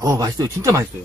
어, 맛있어요. 진짜 맛있어요.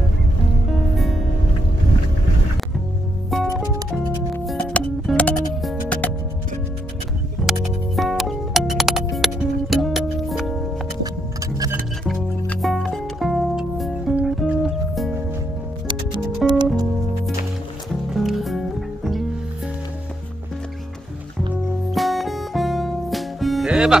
대박!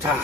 자,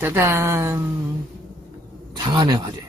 짜잔! 장안의 화제.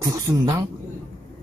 국순당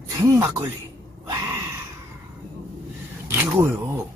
생막걸리. 와, 이거요.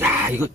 야, 이거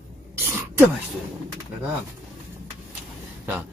진짜 맛있어요. 내가, 자,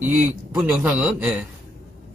이 본 영상은, 예,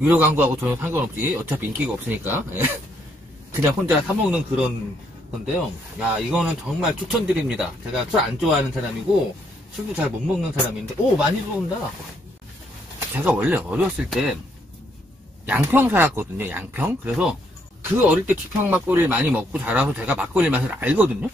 유료 광고하고 전혀 상관없지. 어차피 인기가 없으니까. 예. 그냥 혼자 사 먹는 그런 건데요. 야, 이거는 정말 추천드립니다. 제가 술 안 좋아하는 사람이고, 술도 잘 못 먹는 사람인데, 오, 많이 들어온다. 제가 원래 어렸을 때, 양평 살았거든요, 양평. 그래서, 그 어릴 때 지평 막걸리를 많이 먹고 자라서 제가 막걸리 맛을 알거든요.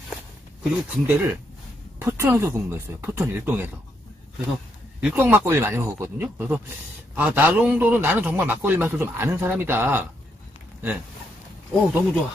그리고 군대를 포천에서 근무했어요. 포천 일동에서. 그래서 일동 막걸리 많이 먹었거든요. 그래서 아, 나 정도는 나는 정말 막걸리 맛을 좀 아는 사람이다. 네. 오, 너무 좋아.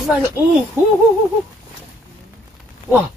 이 맛이, 오, 오, 오, 오. 와,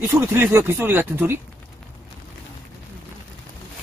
이 소리 들리세요? 빗소리 같은 소리?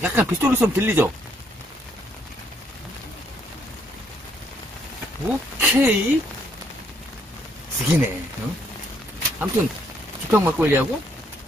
약간 빗소리 좀 들리죠? 오케이. 죽이네. 응? 아무튼 지평 막걸리하고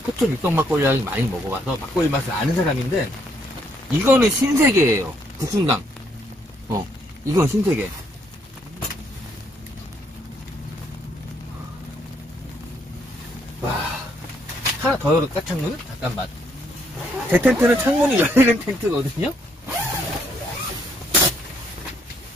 포천 육동 막걸리하고 많이 먹어봐서 막걸리 맛을 아는 사람인데 이거는 신세계예요. 국순당. 어, 이건 신세계. 와, 하나 더 열을까 창문? 잠깐만. 제 텐트는 창문이 열리는 텐트거든요.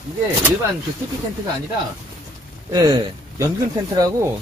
이게 일반 그 TP 텐트가 아니라 예, 연근 텐트라고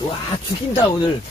와 죽인다 오늘.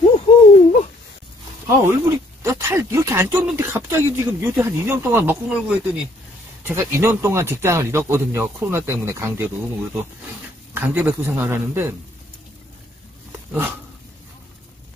우후. 아 얼굴이 탈 이렇게 안 쪘는데 갑자기 지금 요새 한 2년 동안 먹고 놀고 했더니 제가 2년 동안 직장을 잃었거든요. 코로나 때문에 강제로. 그래서 강제 백수 생활하는데 어,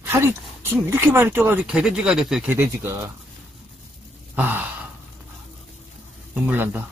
살이 지금 이렇게 많이 쪄가지고 개돼지가 됐어요 개돼지가 아, 눈물 난다.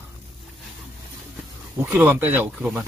5kg만 빼자, 5kg만.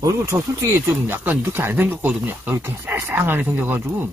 얼굴 저 솔직히 좀 약간 이렇게 안 생겼거든요. 약간 이렇게 쌀쌀하게 생겨가지고.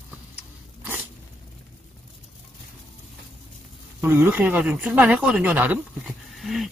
그리고 이렇게 해가지고 쓸만했거든요, 나름. 이렇게.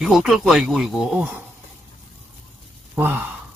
이거 어쩔 거야, 이거, 이거. 어. 와.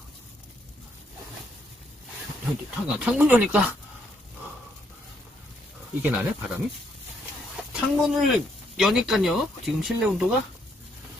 잠깐, 창문 여니까. 이게 나네, 바람이? 창문을 여니까요. 지금 실내 온도가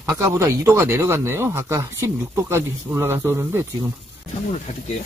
아까보다 2도가 내려갔네요. 아까 16도까지 올라갔었는데 지금 창문을 닫을게요.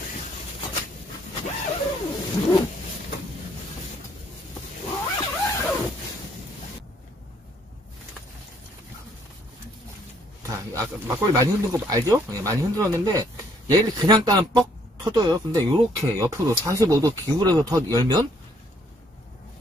자, 아까 막걸리 많이 흔든 거 알죠? 네, 많이 흔들었는데 얘를 그냥 따면 뻑 터져요. 근데 이렇게 옆으로 45도 기울여서 터 열면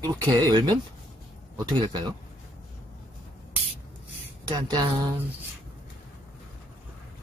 이렇게 열면 어떻게 될까요? 짠짠.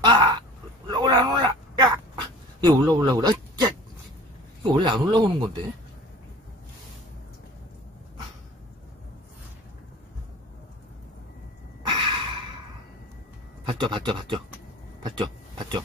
아! 올라올라, 안 올라! 야! 이거 올라 올라, 그래. 아, 야! 이거 원래 안 올라오는 건데. 아. 봤죠, 봤죠, 봤죠. 봤죠, 봤죠.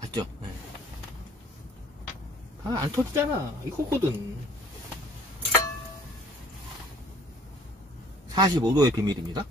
봤죠. 네. 아, 안 터지잖아. 이거거든. 45도의 비밀입니다.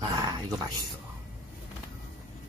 아, 이거 맛있어.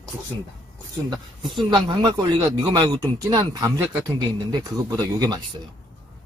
국순당. 국순당. 국순당 방막걸리가 이거 말고 좀 진한 밤색 같은 게 있는데 그것보다 이게 맛있어요.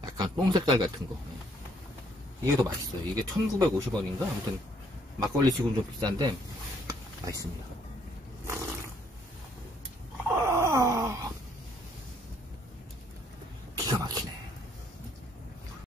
약간 똥 색깔 같은 거. 이게 더 맛있어요. 이게 1950원인가? 아무튼 막걸리 치고는 좀 비싼데 맛있습니다.